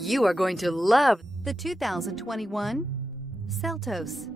You are going to love the 2021 Seltos.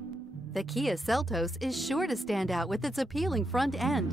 The Kia Seltos is sure to stand out with its appealing front end.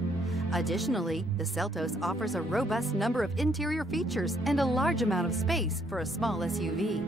Additionally, the Seltos offers a robust number of interior features and a large amount of space for a small SUV.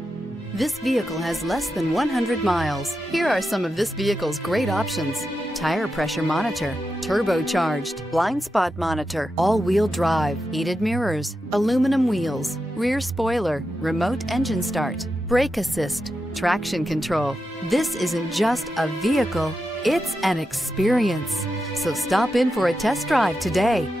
This vehicle has less than 100 miles. Here are some of this vehicle's great options. Tire pressure monitor, turbocharged, blind spot monitor, all-wheel drive, heated mirrors, aluminum wheels, rear spoiler, remote engine start, brake assist, traction control. This isn't just a vehicle, it's an experience. So stop in for a test drive today.